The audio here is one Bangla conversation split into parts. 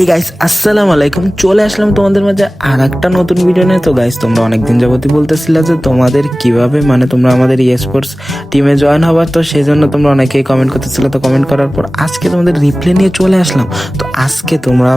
হে গাইস আসসালামু আলাইকুম চলে আসলাম তোমাদের মাঝে আর একটা নতুন ভিডিও নিয়ে। তো গাইস তোমরা অনেকদিন যাবতই বলতেছিলে যে তোমাদের কীভাবে মানে তোমরা আমাদের স্পোর্টস টিমে জয়েন হবার। তো সেই জন্য তোমরা অনেকেই কমেন্ট করতেছিলে। তো কমেন্ট করার পর আজকে তোমাদের রিপ্লে নিয়ে চলে আসলাম। তো আজকে তোমরা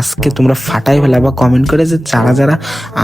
আজকে তোমরা ফাটাই ফেলা বা কমেন্ট করে যে যারা যারা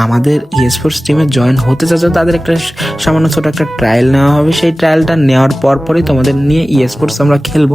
আমাদের স্পোর্টস টিমে জয়েন হতে চাচ্ছ তাদের একটা সামান্য ছোট একটা ট্রায়াল নেওয়া হবে। সেই ট্রায়ালটা নেওয়ার পর পরই তোমাদের নিয়ে স্পোর্টস আমরা খেলব।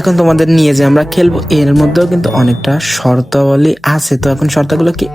এখন তোমাদের নিয়ে যে আমরা খেলব, এর মধ্যেও কিন্তু অনেকটা শর্তাবলী আছে। তো এখন শর্তগুলো কি?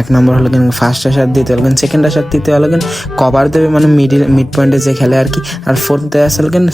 এক নম্বর হলো কিন্তু ফার্স্ট আসার দ্বিতীয় হলো কিন্তু সেকেন্ড আসার তৃতীয় হলো কিন্তু কভার দেবে মানে মিডিল মিড পয়েন্টে যে খেলে আর কি। আর ফোর্থ আসে হলো কিন্তু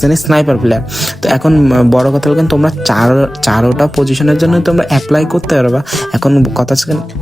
জানি স্নাইপার প্লেয়ার তো এখন বড় কথা হলো কিন্তু তোমরা চার, চারোটা পজিশনের জন্য তোমরা অ্যাপ্লাই করতে পারবা। এখন কথা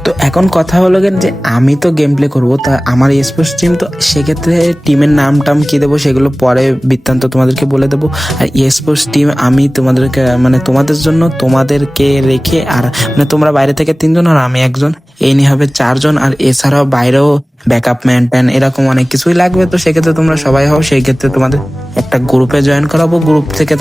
তো এখন কথা হলো যে আমি তো গেম প্লে করব, তা আমার স্পোর্টস টিম তো সেক্ষেত্রে টিমের নাম টাম কী দেবো, সেগুলো পরে বৃত্তান্ত তোমাদেরকে বলে দেবো। আর স্পোর্টস টিম, আমি তোমাদেরকে মানে তোমাদের জন্য তোমাদেরকে রেখে আর মানে তোমরা বাইরে থেকে তিনজন আর আমি একজন। এই নিয়ে হবে চারজন আর এছাড়াও বাইরেও ব্যাকআপ ম্যান ট্যান এরকম অনেক কিছুই লাগবে। তো সেক্ষেত্রে তোমরা সবাই হও সেই ক্ষেত্রে তোমাদের একটা গ্রুপে জয়েন করাবো। গ্রুপ থেকে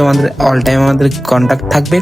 তোমাদের অল টাইম আমাদের কন্ট্যাক্ট থাকবে।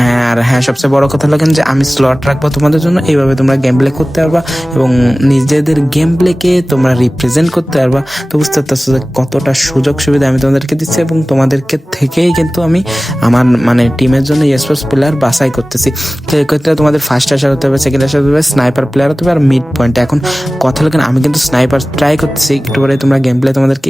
আর হ্যাঁ সবচেয়ে বড় কথা কিন্তু যে আমি স্লট রাখব তোমাদের জন্য, এইভাবে তোমরা গেম প্লে করতে পারবা এবং নিজেদের গেম প্লেকে তোমরা রিপ্রেজেন্ট করতে পারবা। তো বুঝতে পারতেছো যে কতটা সুযোগ সুবিধা আমি তোমাদেরকে দিচ্ছি এবং তোমাদেরকে থেকেই কিন্তু আমি আমার মানে টিমের জন্য স্পোর্টস প্লেয়ার বাছাই করতেছি। তো এক্ষেত্রে তোমাদের ফার্স্ট আসার হতে হবে সেকেন্ড আসার হতে হবে স্নাইপার প্লেয়ার হতে হবে আর মিড পয়েন্ট এখন কথা হলো কেন, আমি কিন্তু স্নাইপার ট্রাই করতেছি, একটু পরে তোমরা গেম প্লে তোমাদেরকে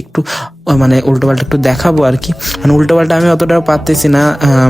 একটু মানে উল্টো পাল্টা একটু দেখাবো আর কি। মানে উল্টো পাল্টা আমি অতটাও পারতেছি না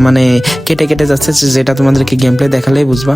মানে কেটে কেটে যাচ্ছে যেটা তোমাদেরকে গেম প্লে দেখালেই বুঝবা।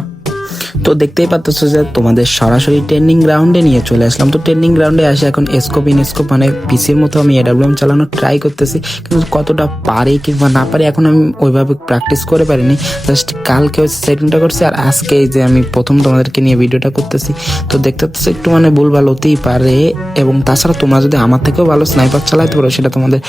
তো দেখতেই পাচ্ছ যে তোমাদের সরাসরি ট্রেনিং গ্রাউন্ডে নিয়ে চলে আসলাম। তো ট্রেনিং গ্রাউন্ডে আসে এখন স্কোপ ইন স্কোপ মানে পিসির মতো আমি এডাব্লিউএম চালানোর ট্রাই করতেছি। কিন্তু কতটা পারি কিংবা না পারি এখন আমি ওইভাবে প্র্যাকটিস করে পারিনি। জাস্ট কালকে হচ্ছে সেটিংটা করছি আর আজকে যে আমি প্রথম তোমাদেরকে নিয়ে ভিডিওটা করতেছি। তো দেখতে পাচ্ছ একটু মানে ভুলভাল হতেই পারে এবং তাছাড়া তোমরা যদি আমার থেকেও ভালো স্নাইপার চালাতে পারো, সেটা তোমাদের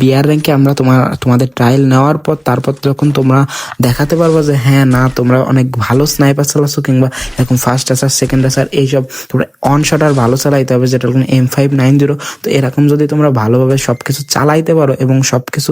বিয়ার র্যাঙ্কে আমরা তোমার, তোমাদের ট্রায়াল নেওয়ার পর, তারপর যখন তোমরা দেখাতে পারব যে হ্যাঁ না, তোমরা অনেক ভালো স্নাইপার চালাচ্ছ কিংবা এরকম ফার্স্ট আসার সেকেন্ড আসার এইসব তোমরা অন শট আর ভালো চালাইতে হবে, যেটা এম ফাইভ নাইন জিরো তো এরকম যদি তোমরা ভালোভাবে সব কিছু চালাইতে পারো এবং সব কিছু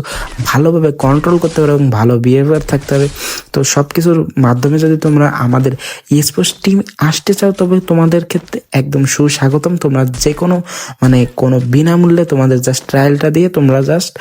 ভালোভাবে কন্ট্রোল করতে পারো এবং ভালো বিহেভিয়ার থাকতে হবে তো সব কিছুর মাধ্যমে যদি তোমরা আমাদের স্পোর্টস টিম আসতে চাও, তবে তোমাদের ক্ষেত্রে একদম সুস্বাগতম। তোমরা যে কোনো মানে কোনো বিনামূল্যে তোমাদের জাস্ট ট্রায়ালটা দিয়ে তোমরা জাস্ট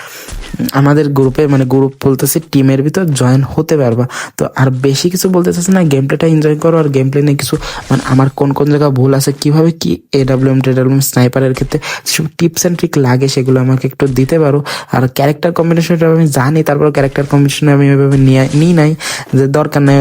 আমাদের গ্রুপে মানে গ্রুপ বলতেছি টিমের ভিতর জয়েন হতে পারবা। তো আর বেশি কিছু বলতে চাচ্ছি না গেম প্লেটা এনজয় করো আর গেম প্লে নিয়ে কিছু মানে আমার কোন কোন জায়গায় ভুল আছে, কীভাবে কী কীভাবে কি এডাব্লিউএম টেডাব্লিউএম স্নাইপারের ক্ষেত্রে যেসব টিপস অ্যান্ড ট্রিক লাগে, সেগুলো আমাকে একটু দিতে পারো। আর ক্যারেক্টার কম্বিনেশনটা আমি জানি তারপর ক্যারেক্টার কম্বিনেশন আমি ওইভাবে নিয়ে, নিই নাই। যে দরকার নাই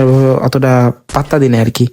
অতটা পাত্তা দিনে আর কি।